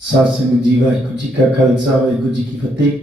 ਸਾਧ ਸਿੰਘ ਜੀ, ਵਾਹਿਗੁਰੂ ਜੀ ਕਾ ਖਾਲਸਾ, ਵਾਹਿਗੁਰੂ ਜੀ ਕੀ ਫਤਿਹ।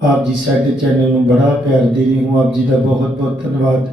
ਆਪ ਜੀ ਸਾਡੇ ਚੈਨਲ ਨੂੰ ਬੜਾ ਪਿਆਰ ਦੇ ਰਹੇ ਹੋ, ਆਪ ਜੀ ਦਾ ਬਹੁਤ ਬਹੁਤ ਧੰਨਵਾਦ।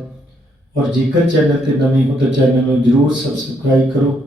ਔਰ ਜੇਕਰ ਚੈਨਲ ਤੇ ਨਵੇਂ ਹੋ ਤਾਂ ਚੈਨਲ ਨੂੰ ਜਰੂਰ ਸਬਸਕ੍ਰਾਈਬ ਕਰੋ।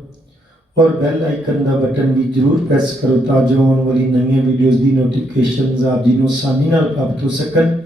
ਔਰ ਬੈਲ ਆਈਕਨ ਦਾ ਬਟਨ ਵੀ ਜਰੂਰ ਪ੍ਰੈਸ ਕਰੋ ਤਾਂ ਜੋ ਆਉਣ ਵਾਲੀ ਨਵੀਆਂ ਵੀਡੀਓਜ਼ ਦੀ ਨੋਟੀਫਿਕੇਸ਼ਨਸ ਆਪ ਜੀ ਨੂੰ ਆਸਾਨੀ ਨਾਲ ਪ੍ਰਾਪਤ ਹੋ ਸਕਣ।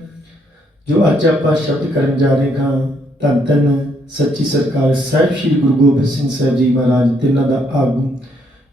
ਜੋ ਅੱਜ ਆਪਾਂ ਸ਼ਬਦ ਕਰਨ ਜਾ ਰਹੇ ਹਾਂ, ਧੰਨ ਧੰਨ ਸੱਚੀ ਸਰਕਾਰ ਸਾਹਿਬ, ਸ੍ਰੀ ਗੁਰੂ ਗੋਬਿੰਦ ਸਿੰਘ ਸਾਹਿਬ ਜੀ ਮਹਾਰਾਜ ਤਿੰਨਾਂ ਦਾ ਆਗੂ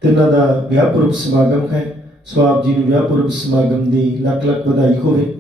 ਤਿੰਨਾਂ ਦਾ ਵਿਆਹ ਪੁਰਬ ਸਮਾਗਮ ਹੈ। ਸੋ ਆਪ ਜੀ ਨੂੰ ਵਿਆਹ ਪੁਰਬ ਸਮਾਗਮ ਦੀ ਲੱਖ ਲੱਖ ਵਧਾਈ ਹੋਵੇ।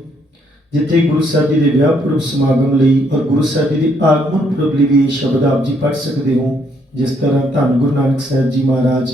ਜਿੱਥੇ ਗੁਰੂ ਸਾਹਿਬ ਜੀ ਦੇ ਵਿਆਹ ਪੁਰਬ ਸਮਾਗਮ ਲਈ ਔਰ ਗੁਰੂ ਸਾਹਿਬ ਜੀ ਦੇ ਆਗਮਨ ਪੁਰਬ ਲਈ ਵੀ ਇਹ ਸ਼ਬਦ ਆਪ ਜੀ ਪੜ੍ਹ ਸਕਦੇ ਹੋ। ਜਿਸ ਤਰ੍ਹਾਂ ਧੰਨ ਗੁਰੂ ਨਾਨਕ ਸਾਹਿਬ ਜੀ ਮਹਾਰਾਜ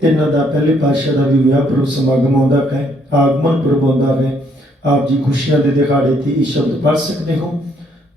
ਤਿੰਨਾਂ ਦਾ ਪਹਿਲੇ ਪਾਤਸ਼ਾਹ ਦਾ ਵੀ ਵਿਆਹ ਪੁਰਬ ਸਮਾਗਮ ਆਉਂਦਾ ਹੈ, ਆਗਮਨ ਪੁਰਬ ਆਉਂਦਾ ਹੈ। ਆਪ ਜੀ ਖੁਸ਼ੀਆਂ ਦੇ ਦਿਹਾੜੇ ਤੇ ਇਹ ਸ਼ਬਦ ਪੜ੍ਹ ਸਕਦੇ ਹੋ।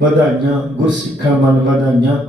ਵਧਾਈਆਂ, ਗੁਰਸਿੱਖਾਂ ਮਨ ਵਧਾਈਆਂ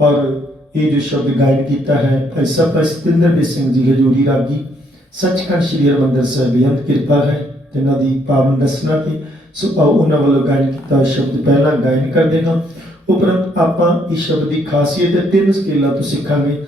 ਔਰ ਇਹ ਜੋ ਸ਼ਬਦ ਗਾਇਨ ਕੀਤਾ ਹੈ ਭਾਈ ਸਾਹਿਬ ਸਤਿੰਦਰ ਸਿੰਘ ਜੀ ਹਜੂਰੀ ਰਾਗੀ, ਸੱਚਖੰਡ ਸ੍ਰੀ ਹਰਿਮੰਦਰ ਸਾਹਿਬ ਬੇਅੰਤ ਕਿਰਪਾ ਹੈ, ਜਿਨ੍ਹਾਂ ਦੀ ਪਾਵਨ ਦਸਨਾ ਤੇ ਸੋ ਆਓ ਉਹਨਾਂ ਵੱਲੋਂ ਗਾਇਨ ਕੀਤਾ ਸ਼ਬਦ ਪਹਿਲਾਂ ਗਾਇਨ ਕਰ ਦੇਗਾ ਉਪਰੰਤ ਆਪਾਂ ਇਸ ਸ਼ਬਦ ਦੀ ਖਾਸੀਅਤ ਤੇ ਤਿੰਨ ਸਕੇਲਾਂ ਤੋਂ ਸਿੱਖਾਂਗੇ।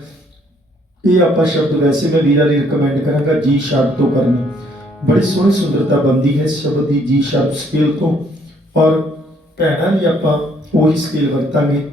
ਇਹ ਆਪਾਂ ਸ਼ਬਦ ਵੈਸੇ ਮੈਂ ਵੀਰਾਂ ਲਈ ਰეკਮੈਂਡ ਕਰਾਂਗਾ ਜੀ ਸ਼ਾਰਪ ਤੋਂ ਕਰਨਾ। ਬੜੀ ਸੋਹਣੀ ਸੁੰਦਰਤਾ ਬੰਦੀ ਹੈ ਇਸ ਸ਼ਬਦ ਦੀ ਜੀ ਸ਼ਾਰਪ ਸਕੇਲ ਤੋਂ। ਔਰ ਭੈਣਾਂ ਲਈ ਆਪਾਂ ਉਹੀ ਸਕੇਲ ਵਰਤਾਂਗੇ।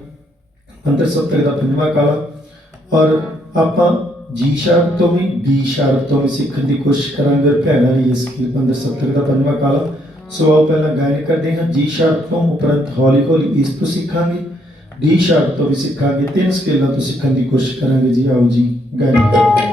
ਅੰਦਰ ਸੱਤਰ ਦਾ ਪੰਜਵਾਂ ਕਾਲਾ। ਔਰ ਆਪਾਂ ਜੀ ਸ਼ਾਰਪ ਤੋਂ ਵੀ ਡੀ ਸ਼ਾਰਪ ਤੋਂ ਵੀ ਸਿੱਖਣ ਦੀ ਕੋਸ਼ਿਸ਼ ਕਰਾਂਗੇ ਔਰ ਭੈਣਾਂ ਲਈ ਇਸ ਸਕੇਲ ਅੰਦਰ ਸੱਤਰ ਦਾ ਪੰਜਵਾਂ ਕਾਲਾ। ਸੋ ਆਓ ਪਹਿਲਾਂ ਗਾਇਨ ਕਰਦੇ ਹਾਂ। ਜੀ ਸ਼ਾਰਪ ਤੋਂ ਉਪਰੰਤ ਹੌਲੀ ਹੌਲੀ ਇਸ ਤੋਂ ਸਿੱਖਾਂਗੇ। ਡੀ ਸ਼ਾਰਪ ਤੋਂ ਵੀ ਸਿੱਖਾਂਗੇ। ਤਿੰਨ ਸਕੇਲਾਂ ਤੋਂ ਸਿੱਖਣ ਦੀ ਕੋਸ਼ਿਸ਼ ਕਰਾਂਗੇ। ਜੀ ਆਓ ਜੀ, ਗਾਇਨ ਕਰਦੇ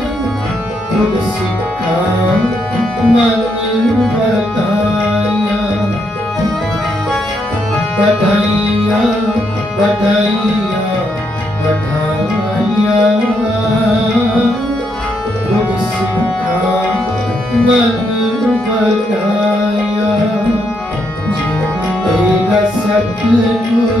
ਤੇਰਾ ਸਤਿਗੁਰ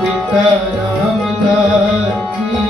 ਪਿਤਾ ਰਾਮਦਾਸ ਜੀ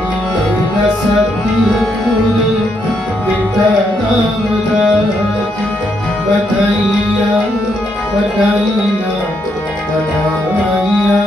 ਤੇਰਾ ਸਤਿਗੁਰ ਪਿਤਾ ਰਾਮਦਾਸ ਜੀ ਬਧਾਈਆਂ ਬਧਾਈਆਂ ਬਧਾਈਆਂ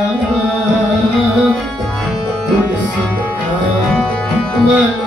ਗੁਰ ਸਿੱਖਾਂ ਮਨ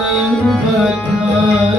ਬਧਾਈਆਂ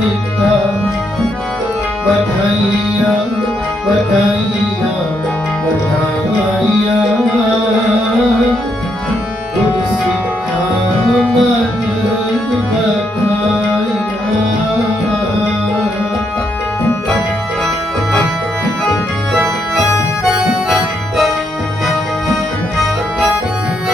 ਮਨ ਮਿੱਠਾ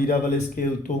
ਵੀਰਾ ਵਾਲੇ ਸਕੇਲ ਤੋਂ,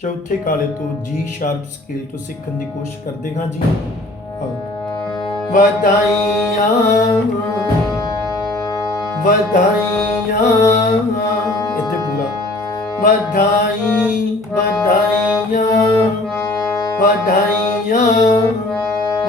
ਚੌਥੇ ਕਾਲੇ ਤੋਂ ਜੀ ਸ਼ਾਰਪ ਸਕੇਲ ਤੋਂ ਸਿੱਖਣ ਦੀ ਕੋਸ਼ਿਸ਼ ਕਰਦੇ ਹਾਂ ਜੀ। ਆਓ। ਵਧਾਈਆਂ ਵਧਾਈਆਂ। ਇੱਥੇ ਪੂਰਾ। ਵਧਾਈ ਵਧਾਈਆਂ ਵਧਾਈਆਂ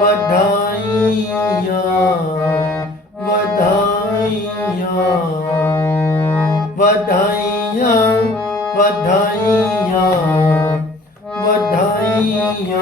ਵਧਾਈਆਂ ਵਧਾਈਆਂ ਵਧਾਈਆਂ। ਵਧਾਈਆਂ ਵਧਾਈਆਂ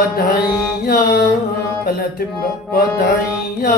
ਵਧਾਈਆਂ ਪਹਿਲਾਂ ਇੱਥੇ ਪੂਰਾ ਵਧਾਈਆਂ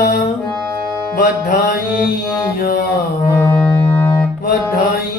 ਵਧਾਈਆਂ ਵਧਾਈਆਂ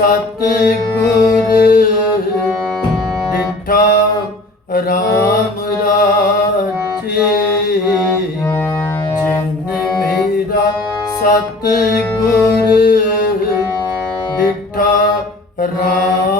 ਸਤ ਗੁਰ ਡਿਠਾ ਰਾਮ ਰਾਜੇ ਜਿਨ ਮੇਰਾ ਸਤ ਗੁਰ ਡਿਠਾ ਰਾਮ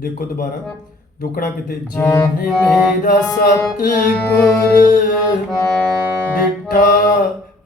ਦੇਖੋ ਦੁਬਾਰਾ। ਰੁਕਣਾ ਕਿਤੇ? ਜੀ ਜਿਨ ਮੇਰਾ ਸਤ ਗੁਰ ਡਿਠਾ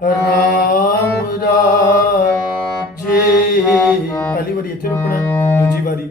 ਰਾਮ ਰਾਜੇ ਪਹਿਲੀ ਵਾਰੀ ਇੱਥੇ ਰੁਕਣਾ ਦੂਜੀ ਵਾਰੀ।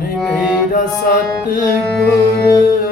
ਜਿਨ ਮੇਰਾ ਸਤ ਗੁਰ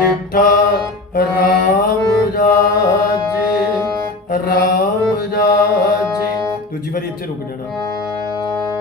ਡਿਠਾ ਰਾਮ ਰਾਜੇ ਰਾਮ ਰਾਜੇ ਦੂਜੀ ਵਾਰੀ ਇੱਥੇ ਰੁਕ ਜਾਣਾ।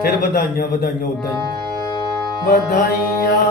ਫਿਰ ਵਧਾਈਆਂ ਵਧਾਈਆਂ ਉਦਾਂ ਹੀ। ਵਧਾਈਆਂ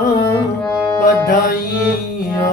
ਵਧਾਈਆਂ।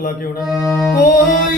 ਲਾ ਕੇ ਆਉਣਾ। ਕੋਈ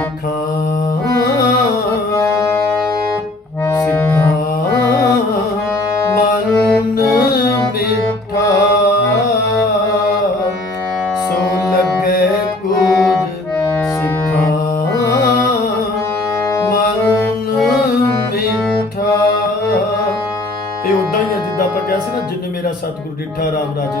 ਮੇਰਾ ਸਤਿਗੁਰੂ ਡਿੱਠਾ ਰਾਮ ਰਾਜੇ।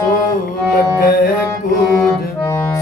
ਸੋ ਲੱਗੇ ਕੁਝ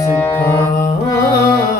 ਸਿੱਖਾਂ।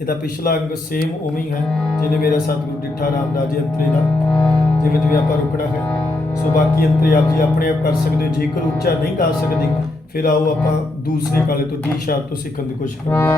ਇਹਦਾ ਪਿਛਲਾ ਅੰਗ ਸੇਮ ਉਵੇਂ ਹੀ ਹੈ ਜਿਹਨੇ ਮੇਰਾ ਸਤਿਗੁਰੂ ਡਿੱਠਾ ਰਾਮ ਰਾਜੇ ਅੰਤਰੇ ਦਾ, ਜਿਵੇਂ ਜਿਵੇਂ ਆਪਾਂ ਰੁਕਣਾ ਹੈ, ਸੋ ਬਾਕੀ ਅੰਤਰੇ ਆਪ ਜੀ ਆਪਣੇ ਆਪ ਕਰ ਸਕਦੇ ਹੋ, ਜੇਕਰ ਉੱਚਾ ਨਹੀਂ ਗਾ ਸਕਦੇ, ਫਿਰ ਆਓ ਆਪਾਂ ਦੂਸਰੇ ਕਾਲੇ ਤੋਂ ਡੀ ਸ਼ਾਰਪ ਤੋਂ ਸਿੱਖਣ ਦੀ ਕੋਸ਼ਿਸ਼ ਕਰਾਂਗੇ।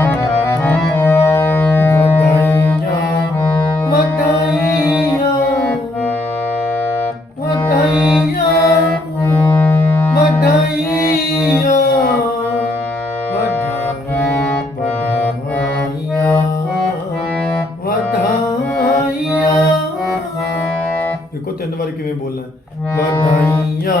ਦੇਖੋ ਤਿੰਨ ਵਾਰੀ ਕਿਵੇਂ ਬੋਲਣਾ ਵਧਾਈਆਂ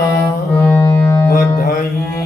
ਵਧਾਈਆਂ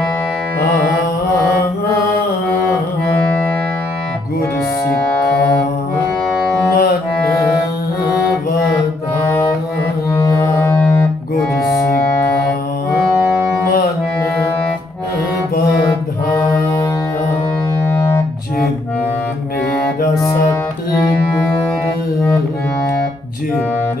ਜਿਨ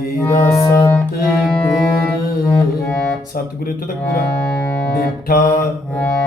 ਮੇਰਾ ਸਤਿਗੁਰ। ਸਤਿਗੁਰੂ ਇੱਥੋਂ ਤੱਕ ਪੂਰਾ। ਡਿਠਾ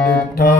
ਡਿਠਾ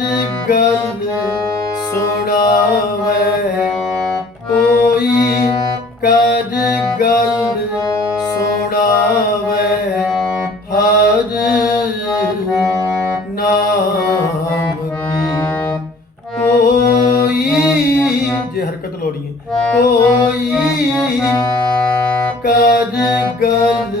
ਕਾਜ ਕਦ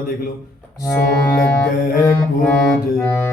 ਦੁਬਾਰਾ ਦੇਖ ਲਓ। ਸੋ ਲੱਗੇ ਗੁਰ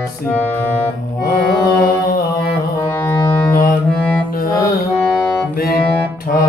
ਸਿੱਖਾ ਮਨ ਮਿੱਠਾ।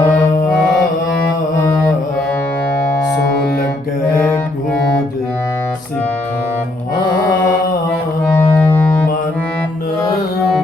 ਸੋ ਲੱਗੇ ਗੁਰ ਸਿੱਖਾ ਮਨ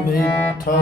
ਮਿੱਠਾ।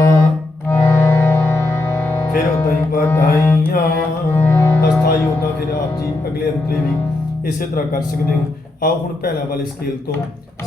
ਫਿਰ ਉਦਾਂ ਵਧਾਈਆਂ। ਅਸਥਾਈ ਉਦਾਂ ਫਿਰ ਆਪ ਜੀ ਅਗਲੇ ਅੰਤਰੇ ਵੀ ਇਸੇ ਤਰ੍ਹਾਂ ਕਰ ਸਕਦੇ ਹੋ। ਆਓ ਵਾਲੇ ਸਕੇਲ ਤੋਂ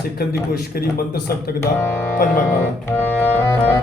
ਸਿੱਖਣ ਦੀ ਕੋਸ਼ਿਸ਼ ਕਰੀ ਮੰਤਰ ਸਪਤਕ ਦਾ ਪੰਜਵਾਂ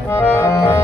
ਕਾਲ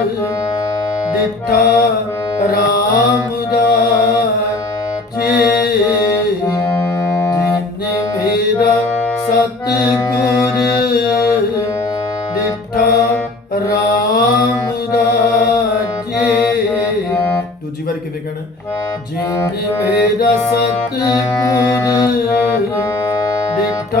ਦਿੱਤਾ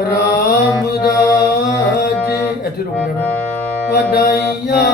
ਰਾਮ ਰਾਜੇ ਇੱਥੇ ਰੁਕ ਜਾਣਾ ਵਧਾਈਆਂ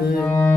ਗੱਲ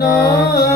na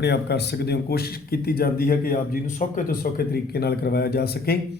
ਆਪਣੇ ਆਪ ਕਰ ਸਕਦੇ ਹੋ। ਕੋਸ਼ਿਸ਼ ਕੀਤੀ ਜਾਂਦੀ ਹੈ ਕਿ ਆਪ ਜੀ ਨੂੰ ਸੌਖੇ ਤੋਂ ਸੌਖੇ ਤਰੀਕੇ ਨਾਲ ਕਰਵਾਇਆ ਜਾ ਸਕੇ।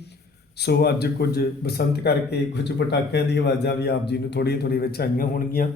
ਸੋ ਅੱਜ ਕੁਝ ਬਸੰਤ ਕਰਕੇ ਕੁਝ ਪਟਾਕਿਆਂ ਦੀ ਆਵਾਜ਼ਾਂ ਵੀ ਆਪ ਜੀ ਨੂੰ ਥੋੜ੍ਹੀਆਂ ਥੋੜ੍ਹੀਆਂ ਵਿੱਚ ਆਈਆਂ ਹੋਣਗੀਆਂ।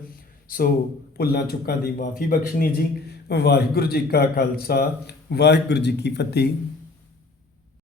ਸੋ ਭੁੱਲਾਂ ਚੁੱਕਾਂ ਦੀ ਮਾਫੀ ਬਖਸ਼ਣੀ ਜੀ। ਵਾਹਿਗੁਰੂ ਜੀ ਕਾ ਖਾਲਸਾ, ਵਾਹਿਗੁਰੂ ਜੀ ਕੀ ਫਤਿਹ।